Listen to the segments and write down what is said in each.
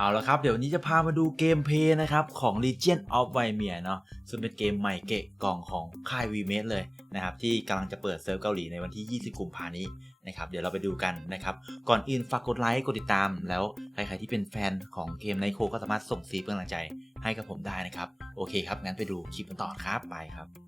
เอาละครับเดี๋ยววันนี้จะพามาดูเกมเพย์นะครับ ของ Legion of v i m e r เนาะซึ่งเป็นเกมใหม่เกะกล่องของค่าย v m a เลยนะครับ ที่กำลังจะเปิดเซิร์ฟเกาหลีในวันที่ 20 กุมภานี้นะครับเดี๋ยวเราไปดูกันนะครับ ก่อนอื่นฝากกดไลค์กดติดตาม แล้วใครๆที่เป็นแฟนของเกมไนโคก็สามารถส่งซีเพื่อกำลังใจให้กับผมได้นะครับ โอเคครับงั้นไปดูคลิปกันต่อครับไปครับ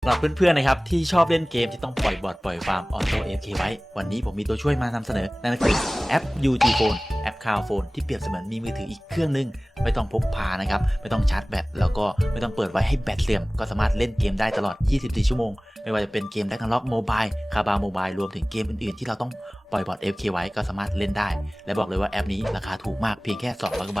สำหรับเพื่อนๆนะครับที่ชอบเล่นเกมที่ต้องปล่อยบอทปล่อยฟาร์มออโต้เอฟเคไว้ วันนี้ผมมีตัวช่วยมานำเสนอ นั่นก็คือแอป UG Phone แอป Cloud Phone ที่เปรียบเสมือนมีมือถืออีกเครื่องหนึง ไม่ต้องพกพานะครับ ไม่ต้องชาร์จแบตแล้วก็ไม่ต้องเปิดไว้ให้แบตเสื่อม ก็สามารถเล่นเกมได้ตลอด 24 ชั่วโมง ไม่ว่าจะเป็นเกม d ด a g o n l o c k Mobile คาบาโมบายรวมถึงเกมอื่นๆ ที่เราต้องปล่อยบอท FK ไว้ก็สามารถเล่นได้ และบอกเลยว่าแอปนี้ราคาถูกมากเพียงแค่ 200 บ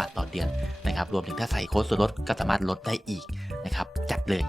าทต่อเดือนนะครับรวมถึงถ้าใส่โค้ดส่วนลดก็สามารถลดได้อีกนะครับจัดเลย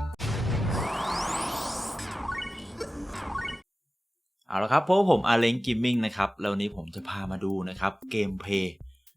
เอาละครับเพราะว่าผมอาเลงกิมมิ่งนะครับแล้วนี้ผมจะพามาดูนะครับเกมเพย์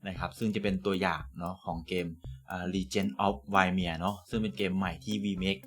นะครับซึ่งจะเป็นตัวอย่างเนาะของเกม Legend of v i m e r เนาะซึ่งเป็นเกมใหม่ที่ VMake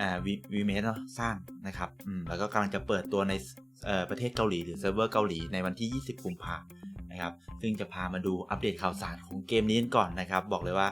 อ่า VMake เนาะสร้างนะครับอืมแล้วก็กำลังจะเปิดตัวในประเทศเกาหลีหรือเซิร์ฟเวอร์เกาหลีในวันที่ 20กุมภานะครับซึ่งจะพามาดูอัปเดตข่าวสารของเกมนี้กันก่อนนะครับบอกเลยว่า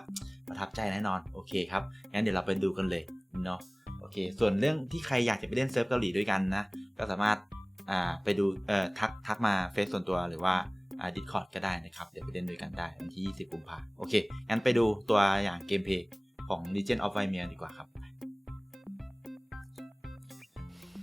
ประทับใจแน่นอนโอเคครับงั้นเดี๋ยวเราไปดูกันเลยเนาะโอเค ส่วนเรื่องที่ใครอยากจะไปเล่นเซิร์ฟเกาหลีด้วยกันนะก็สามารถ่าไปดูเอ่อทักทักมาเฟซส่วนตัวหรือว่าอ่าดิสคอร์ดก็ได้นะครับ เดี๋ยวไปเล่นด้วยกันได้วันที่ 20 กุมภาโอเค งั้นไปดูตัวอย่างเกมเพย์ของ Legend of Vimea ดีกว่าครับ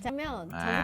จะม่เอา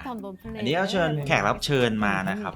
ทำบนเพลงอันนี้เราเชิญแขกรับเชิญมานะครับ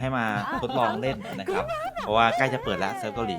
ให้มาทดลองเล่นนะครับ เพราะว่าใกล้จะเปิดแล้วเซิร์ฟเกาหลี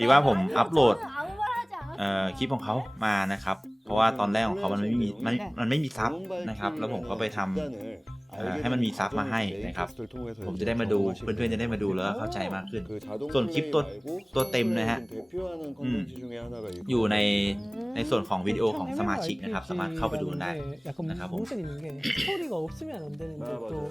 ดีว่าผมอัปโหลดคลิปของเขามานะครับ เพราะว่าตอนแรกของเขามันไม่มีมันมันไม่มีซับนะครับ แล้วผมก็ไปทำให้มันมีซับมาให้นะครับ ผมจะได้มาดูเพื่อนๆจะได้มาดูแล้วเข้าใจมากขึ้น ส่วนคลิปตัวตัวเต็มนะฮะอยู่ในในส่วนของวิดีโอของสมาชิกนะครับ สามารถเข้าไปดูได้นะครับผม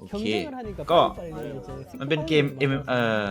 โอเคก็มันเป็นเกม M เอ่อ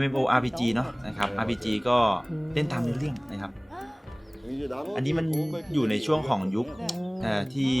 MMORPG เนาะนะครับ RPG ก็เล่นตามเรื่องนะครับ อันนี้มันอยู่ในช่วงของยุค 네. เอ่อที่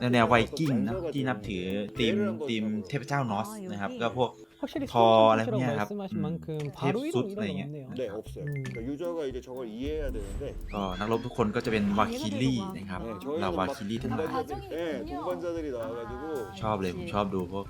แนวแนวไวกิ้งเนอะที่นับถือทีมทีมเทพเจ้านอสนะครับ ก็พวก 확실히 더 수영장 알았냐, 선수라고 음. 말씀하신 만큼 음. 바로 탭 이동 숫 이런 건 아니냐? 없네요. 네 없어요. 음. 그러니까 유저가 이제 저걸 이해해야 되는데 ก็นักรบทุกคนก็จะเป็นวาคิลี่นะครับ 네, เรา 저희는 วา 막 คิลี่ทั้งหลาย 동반자들, 네, 동반자들이 나와가지고 ชอบเลยผมชอบดูพวก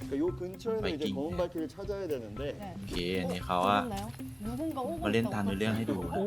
그러니까 요 근처에는 이제 바이킹. 검은 발길을 찾아야 되는데 네. โอเคอันนี้เขาว่า 그렇나요? 누군가 오고 มาเล่น 있다고 ตามเนื้อเรื่องให้ดูนะ 오.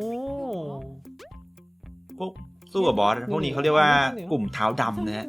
พวกสู้กับบอสพวกนี้เขาเรียกว่ากลุ่มเท้าดำนะฮะ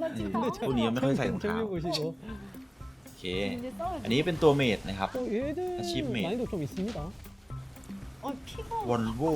พวกนี้ไม่ค่อยใส่รองเท้าโอเค อันนี้เป็นตัวเมดนะครับอาชีพเมดวอลโว่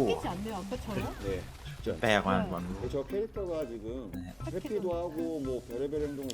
แปลกว่าวอลโว่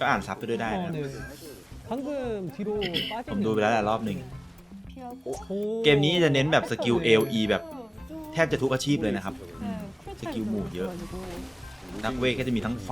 ก็อ่านซับไปด้วยได้นะผมดูไปแล้วหลายรอบหนึ่งเกมนี้จะเน้นแบบสกิลเอลีแบบแทบจะทุกอาชีพเลยนะครับ 네, 스킬 쿨타임 뭐 여- 들어가지고. นักเวทก็จะมีทั้งไฟ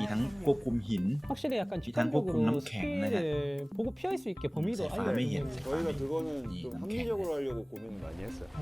มีทั้งควบคุมหิน 확실히 약간 비단 폭풍 직관적으로 남캠, 네. 스킬을 보고 피할 수 있게 범위도 네, 밤에 알려주는 hiện- 저희가 그거는 이 좀 남캐. 합리적으로 하려고 고민을 많이 했어요. 어.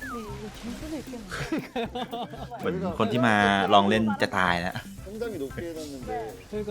근데 이거 질 수도 있겠네. เหมือนคนที่มาลองเล่นจะตายนะ 상당히 높게 해놨는데 저희가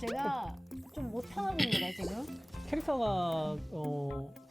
제가 좀 못하나봅니다 지금. 캐릭터가 어,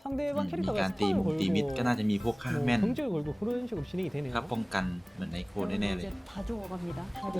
상대방 มี 캐릭터가 การตี 스턴을 มุมตีมิด 걸고 ก็น่าจะมีพวกฆ่า 뭐 แม่น 경직을 걸고 그런 식으로 진행이 되네요. ครับป้องกันเหมือนในโคดแน่ๆเลย 이제 다 죽어갑니다. 다 네,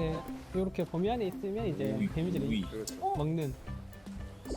죽어. 이렇게 범위 안에 있으면 이제 우이, 데미지를 우이. 그렇죠. 어? 먹는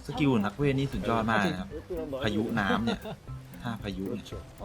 สกิลนักเวทนี่สุดยอดมากนะครับ 획득 한번 พายุ 하죠. น้ำเนี่ยท่าพายุเนี่ย 그렇죠. 어.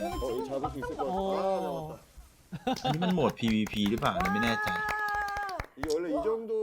어, 이거 잡을 수 있을 것 같아. 아, 어. 잡았다. อันนี้มันโหมด PVP หรือเปล่าอันนี้ไม่แน่ใจ 이게 원래 이 정도로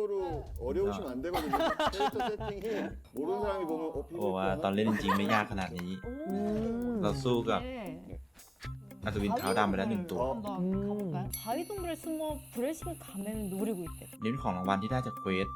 어려우시면 안 되거든요. 캐릭터 세팅이 모르는 사람이 보면 어 เขาบอก PVP ว่าตอนเล่นจริงๆไม่ยากขนาดนี้ 오. เราสู้กับ 네. อัศวินเท้าดำไปแล้วหนึ่งตัว 한번 음. 가볼까요? 바위 동굴에 숨어 브레싱 가면 노리고 있대. เน้นของรางวัลที่ได้จากเควส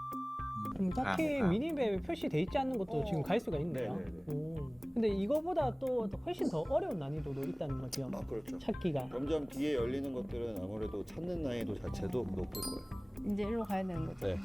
좀 딱히 아, 아. 미니맵에 표시돼 있지 않는 것도 어. 지금 갈 수가 있네요. 네네네. 오. 근데 이거보다 또 훨씬 더 어려운 난이도도 있다는 거죠. 아 그렇죠. 찾기가. 점점 뒤에 열리는 것들은 아무래도 찾는 난이도 자체도 높을 거예요. 이제 일로 가야 되는 거죠. 네.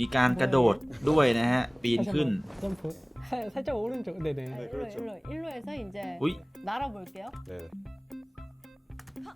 มีการกระโดดด้วยนะฮะ ปีน 다시 ขึ้น 한번 점프. 사, 살짝 오른쪽. 네네. 네, 일로 그렇죠. 일로 일로 해서 이제 อุ้ย 날아볼게요. 네.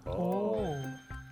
오. 어.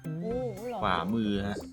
음. 오 올라. ขวามือฮะ 찾았다.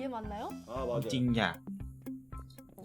얘 맞나요? 아 맞아요. จริงอยาก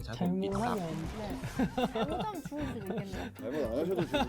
ถ้าผมปิดซับ 잘못하면 네. 잘못하면 죽을 수도 있겠네요. 잘못 안 하셔도 좋고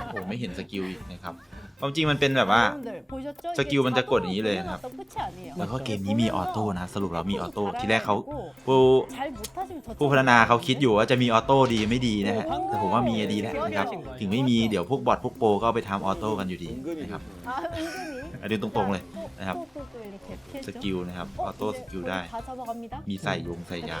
โอ้โหไม่เห็นสกิลอีกนะครับ ความจริงมันเป็นแบบว่า 여러분들 보셨죠? 이게 스킬 먼저 자동으로 꽂은 이래. 돌려놨던 끝이 아니에요. แล้วก็เกมนี้มีออโต้นะ สรุปแล้วมีออโต้ 잘하고 ทีแรกเขา 있고 ผู้ 잘 못하시면 저 ผู้พัฒนาเขาคิดอยู่ว่าจะมีออโต้ดีไม่ดีนะฮะ แต่ผมว่ามีดีแล้วนะครับ ถึงไม่มีเดี๋ยวพวกบอทพวกโปรก็เอาไปทำออโต้กันอยู่ดี 은근히 นะครับ 좋습니다. 아 은근히 อันนี้ตรงๆเลย 또,นะครับ 또, 또, 또 이렇게 ส 피했죠. กิลนะครับ ออโต้ส 이제 กิล 거의 ได้ 다 잡아갑니다. มีใส่ยงใส่ยา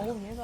어 얘가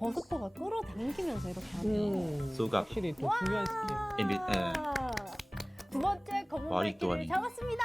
버스커가 끌어당기면서 이렇게 하네요. 음, 수갑. 확실히 또 중요한 스킬. 엠비, 예. 두 번째 검은 머리 발길을 또하니. 잡았습니다.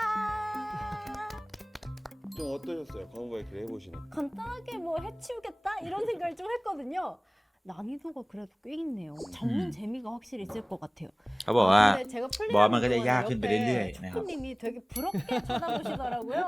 좀 어떠셨어요? 검은 바이크를 해보시는. 간단하게 뭐 해치우겠다 이런 생각을 좀 했거든요. 난이도가 그래도 꽤 있네요. 잡는 음. 재미가 확실히 있을 것 같아요. เขาบอกว่า 근데 제가 บอสมันก็จะ 플레이하는 ยากขึ้นไปเรื่อย 옆에 ๆนะครับ 초코님이 되게 부럽게 쳐다보시더라고요.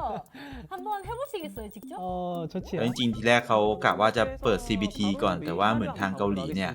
한번 해보시겠어요, 직접? 어, 좋지요. แล้วจริงๆทีแรกเขากะว่าจะเปิด CBT ก่อน แต่ว่าเหมือนทางเกาหลีเนี่ย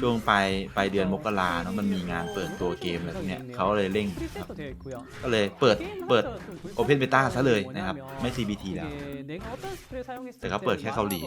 ช่วงปลายปลายเดือนมกราเนาะมันมีงานเปิดตัวเกมอะไรพวกเนี้ยเขาเลยเร่งครับ 프리셋도 되어 있고요. ก็เลยเปิดเปิด 게임 오픈 베타 하면서 좀 ซะเลย 불편한 นะครับ 뭐냐면 ไม่ CBT แล้ว 이게 내가 어떤 스킬을 사용했을 제가 때 ปิดแค่เกาหลี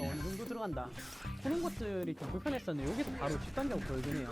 만화 가 어느 정도 들어간다. 그런 것들이 좀 불편했었는데 여기서 바로 직관적으로 보여주네요.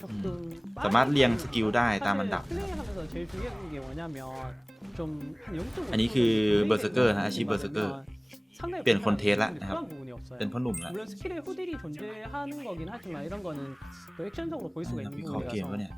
조금 สามารถเรียงสกิลได้ตามอันดับ 플레이하면서 제일 중요한 게 뭐냐면 좀한 0.5 อันนี้คือเบอร์เซอร์เกอร์นะอาชีพเบอร์เซอร์เกอร์ 상당히 เปลี่ยนคนเทสแล้วนะครับ 불편한 부분이 없어요. เป็นพ่อหนุ่มแล้ว 물론 스킬에 후딜이 존재하는 거긴 하지만 이런 거는 또 액션적으로 볼 수가 นะ 있는 วิเคราะห์เกมวะ 부분이라서 เนี่ย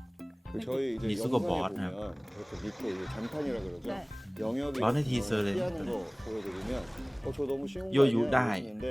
그 저희 이제 미스고 영상에 버엇, 보면 이렇게 밑에 이제 잔판이라 그러죠. 네. 영역이 버릇 있어서 있어야 피하는 되는데. 거 보여드리면 어 저 너무 쉬운 거 요 아니야? 유다이. 이러시는데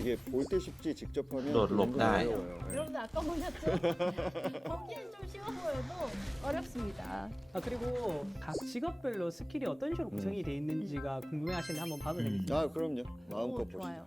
이게 볼 때 쉽지 직접 하면 너 은근 롭다이. 어려워요. 네. 여러분들 아까 보셨죠? 보기엔 좀 쉬워 보여도 어렵습니다. 아 그리고 각 직업별로 스킬이 어떤 식으로 구성이 돼 있는지가 궁금해하시는데 한번 봐도 음. 되겠습니다. 아 그럼요. 마음껏 오, 보시죠. 좋아요.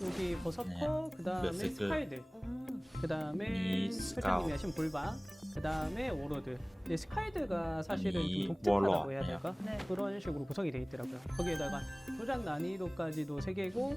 여기 버서커, 그 다음에 베스트. 스카이드, 음, 그 다음에 이 회장님이 하신 볼바, 그 다음에 오로드. 근데 스카이드가 사실은 이 좀 독특하다고 워러. 해야 될까? 네. 그런 식으로 구성이 돼 있더라고요. 거기에다가 조작 난이도까지도 세 개고,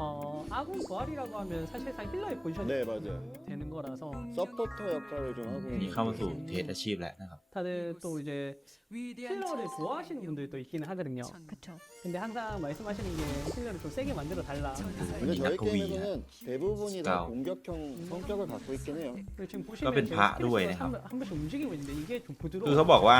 어 아군 부활이라고 하면 사실상 힐러의 포지션이 네 맞아요. 되는 거라서 서포터 역할을 좀 하고 นี่ 있는 เข้ามาสู่เทสอาชีพแล้วนะครับ 다들 또 이제 힐러를 좋아하시는 분들도 있기는 하거든요. 그쵸. 근데 항상 말씀하시는 게 힐러를 좀 세게 만들어 달라. 근데 저희 낙고위. 게임에서는 대부분이 다 스카우. 공격형 성격을 갖고 있긴 해요. 그리고 지금 그거 보시면 เป็น 제 พระ 스킬 ด้วย 수가 นะครับ 한, 한 번씩 움직이고 있는데 이게 좀 คือเขา 부드러워. บอกว่า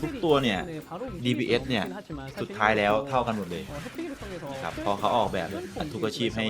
ทุก 호들이 ตัวเนี่ย 때문에 바로 움직일 DBS 수는 เนี่ย 없긴 하지만 สุด 사실 ท้ายแล้ว 이것도 เท่ากันหมดเลย 어, 흡기를 통해서 ครับพอเขาออกแบบ ทุกอาชีพให้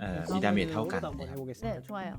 เอ่อมีดาเมจเท่ากัน 한번 นะครับ 해보겠습니다. 네, 좋아요.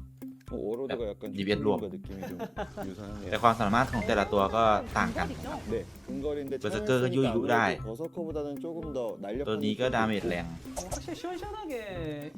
어, 워로드가 약간 리벳 롬. 주인공과 느낌이 좀 แต่ 유사하네요. ความสามารถของแต่ละตัวก็ต่างกัน 근거리죠? 네, 근거리인데 베스트가 차였으니까 유유 다이. 아무래도 버서커보다는 조금 더 ตัว 날렵한 นี้ก็ดาเมจแรง 어, 확실히 시원시원하게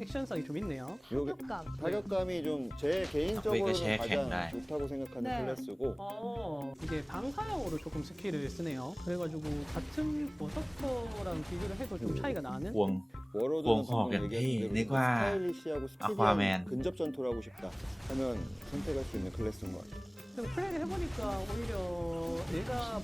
액션성이 좀 있네요. 요게 타격감. 타격감이 좀 제 개인적으로 이거 제일 가장 갱다이. 좋다고 생각하는 네. 클래스고 어, 이게 방사형으로 조금 스킬을 쓰네요. 그래가지고 같은 버서커랑 비교를 해도 좀 차이가 나는 วง 워로드는 원 방금 허, 얘기하신 대로 내가 스타일리시하고 아쿠아맨. 스피디한 근접 전투를 하고 싶다 하면 선택할 수 있는 클래스인 것 같아요. 그리고 플레이를 해보니까 오히려 내가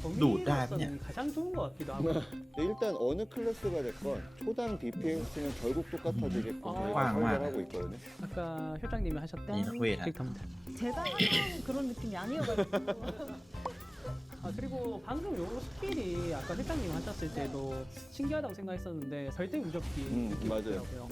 범위로서는 가장 좋은 것 같기도 하고 근데 일단 어느 클래스가 됐건 초당 DPS는 결국 똑같아지게끔 아, 저희가 왕, 왕. 설계하고 있거든요. 아까 효장님이 하셨던 이. 제가 하던 그런 느낌이 아니어가지고. 아 그리고 방금 요 스킬이 아까 회장님 하셨을 때도 신기하다고 생각했었는데 절대 무적기 음, 느낌이 맞아요. 있더라고요.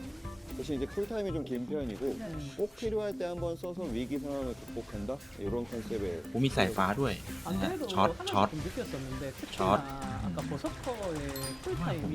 대신 이제 쿨타임이 좀 긴 편이고 네. 꼭 필요할 때 한번 써서 위기 상황을 극복한다 이런 컨셉의 ผมมีสายฟ้าด้วย 안 นะฮะ 그래도 ช็อต 하나 ช็อต 좀 느꼈었는데 특히나 ช็อต. 아까 버서커의 쿨타임이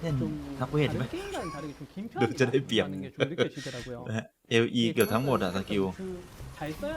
เล่น 좀 นักเวทใช่ไหม 다른 게임과는 다르게 좀 긴 너 저래 삐약. 편이라는 게 좀 느껴지더라고요. นะฮะเอลอีเกือบทั้งหมดอะสกิล 잘 써야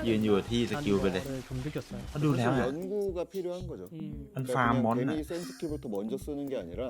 ยืนอยู่ที่สกิลไปเลย 된다는 거를 좀 느꼈어요. ก็ดูแล้ว 사실 อะ 연구가 필요한 거죠. 음, มัน 그러니까 ฟาร์ม 그냥 มอนอะ 괜히 센 스킬부터 먼저 쓰는 게 아니라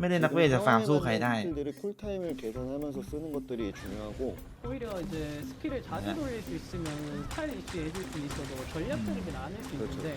ไม่ได้นักเวทจะฟาร์มสู้ใครได้ 스킬들이 쿨타임을 계산하면서 쓰는 것들이 중요하고 오히려 이제 스킬을 자주 네. 돌릴 수 있으면 스타일리시 해줄 수 있어도 전략적이진 않을 수 그렇죠. 있는데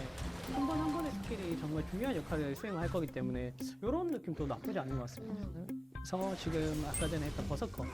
한 번 한 번의 스킬이 정말 중요한 역할을 수행할 거기 때문에 이런 느낌도 나쁘지 않은 것 같습니다. 그래서 지금 아까 전에 했던 버서커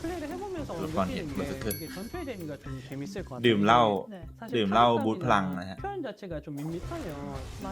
플레이를 해보면서 그건 느끼는 게 버서커. 이게 전투의 재미가 좀 재밌을 것 같아요. ดื่มเหล้า 네. 사실 ดื่มเหล้า 타격감이나 บูทพลังนะฮะ 표현 자체가 좀 밋밋하면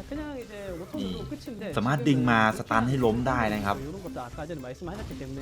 그냥 이제 오토로 끝인데 สามารถดึงมาสตันให้ล้มได้นะครับ 이런 것도 아까 전에 말씀하셨기 때문에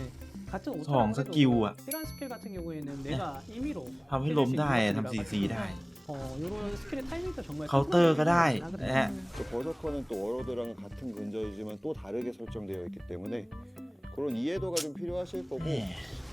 같은 สองสกิลอะ 이런 스킬 같은 경우에는 내가 임의로 ทำให้ล้มได้ทำซีซีได้ 어, 이런 스킬의 타이밍도 정말 카운터가 다 하거든요. 예. 또 버서커는 또 워로드랑 같은 근저이지만 또 다르게 설정되어 있기 때문에 그런 이해도가 좀 필요하실 거고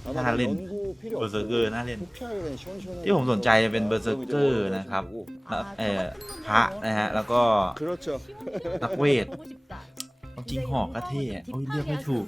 아마 뭐 하린 연구 필요 เบอร์เซอร์เกอร์น่าเล่น 독해하게 그냥 시원시원하게 ที่ผมสนใจเป็นเบอร์เซอร์เกอร์นะครับ แล้วเอ่อพระนะฮะ แล้วก็ 그렇죠 นักเวท เอาจริงหอกก็เท่อะโอ้ยเลือกไม่ถูก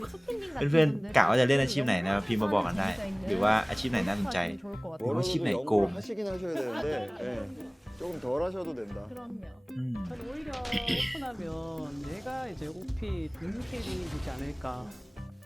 เพื่อนๆกะว่าจะเล่นอาชีพไหนนะพิมพ์มาบอกกันได้ หรือว่าอาชีพไหนน่าสนใจ 어느 정도 칩네, 연구를 고. 하시긴 하셔야 되는데 예, 조금 덜 하셔도 된다 그럼요. อืม 저는 오히려 오픈하면 내가 이제 OP 눈캐리 되지 않을까.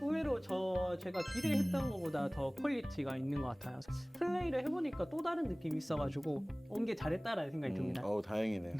의외로 저 제가 기대했던 것보다 더 퀄리티가 있는 것 같아요. 플레이를 해보니까 또 다른 느낌이 있어가지고 온 게 잘했다라는 생각이 음, 듭니다. 어우 다행이네요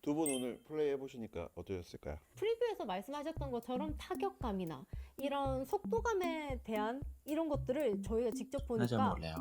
두 분 오늘 플레이 해보시니까 어떠셨을까요? 프리뷰에서 말씀하셨던 것처럼 타격감이나 이런 속도감에 대한 이런 것들을 저희가 직접 น่าจะหม 보니까 ดแล้ว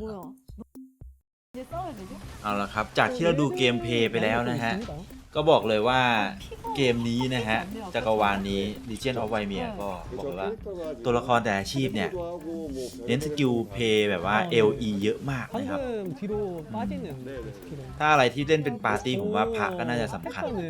뭐야? 이제 싸워야 되죠? เอาละครับ จากที่เราดูเกมเพลย์ไปแล้วนะฮะ ก็บอกเลยว่าเกมนี้นะฮะ จักรวาลนี้ Legion of Vimir ก็บอกเลยว่า ตัวละครแต่ละอาชีพเนี่ย เน้นสกิลเพลย์แบบว่า LE เยอะมากนะครับ 방금 뒤로 빠지는 네네. 스킬은 ถ้าอะไรที่เล่นเป็นปาร์ตี้ผมว่าพระก็น่าจะสำคัญ 패턴을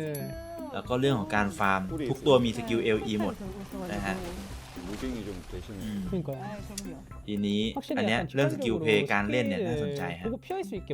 แล้วก็เรื่องของการฟาร์ม ทุกตัวมีสกิล LE หมดนะฮะทีนี้อันเนี้ยเรื่องสกิลเพย์การเล่นเนี่ยน่าสนใจฮะ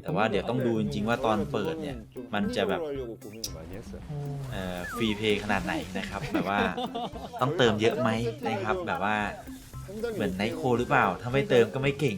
แต่ว่าเดี๋ยวต้องดูจริงๆว่าตอนเปิดเนี่ย มันจะแบบเอ่อฟรีเพย์ขนาดไหนนะครับ แบบว่าต้องเติมเยอะไหมนะครับ แบบว่าเหมือนไนโคหรือเปล่า ถ้าไม่เติมก็ไม่เก่ง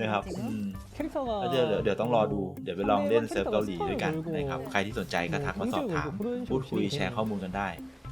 นะครับ 못하고 อื 있는 ม 캐릭터가 แล้วเดี๋ยวเดี๋ยวเดี๋ยวต้องรอดู เดี๋ยวไปลองเล่นเซิร์ฟเกาหลีด้วยกันนะครับ ใครที่สนใจก็ทักมาสอบถาม พูดคุยแชร์ข้อมูลกันได้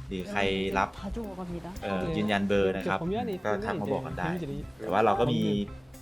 หรือใครรับ 다 줘갑니다. เอ่อยืนยันเบอร์นะครับ ก็ทักมาบอกกันได้ แต่ว่าเราก็มี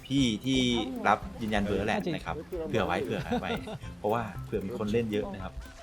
พี่ที่รับยืนยันเบอร์แหละนะครับ เผื่อไว้เผื่อไว้ เพราะว่าเผื่อมีคนเล่นเยอะนะครับ 어, 이 잡을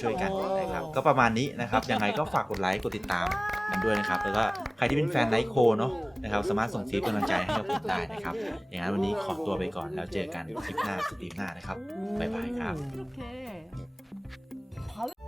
ช่วยๆกันนะครับก็ประมาณนี้นะครับยังไงก็ฝากกดไลค์กดติดตามกันด้วยนะครับแล้วก็ใครที่เป็นแฟนไนโคเนาะนะครับสามารถส่งฟีดกำลังใจให้กับผมได้นะครับอย่างนั้นวันนี้ขอตัวไปก่อนแล้วเจอกันคลิปหน้าสตรีมหน้านะครับบ๊ายบายครับ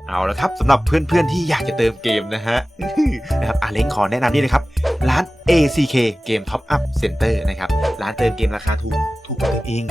เอาละครับสำหรับเพื่อนๆที่อยากจะเติมเกมนะฮะ นะครับอาเล้งขอแนะนำนี่นะครับร้าน ACK เกม Top Up Center นะครับร้านเติมเกมราคาถูกถูกกว่าเติมเอง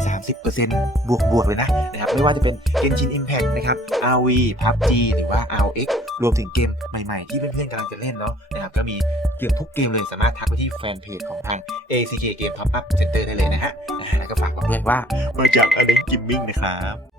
30%บวกบวกเลยนะนะครับไม่ว่าจะเป็น Genshin Impact นะครับ RV PUBG หรือว่า RX รวมถึงเกมใหม่ๆ ที่เพื่อนๆกำลังจะเล่นเนาะนะครับก็มีเกือบทุกเกมเลยสามารถทักไปที่แฟนเพจของทาง ACK เกม Top Up Center ได้เลยนะฮะแล้วก็ฝากบอกด้วยว่ามาจากอเล้งกิมมิ่งนะครับ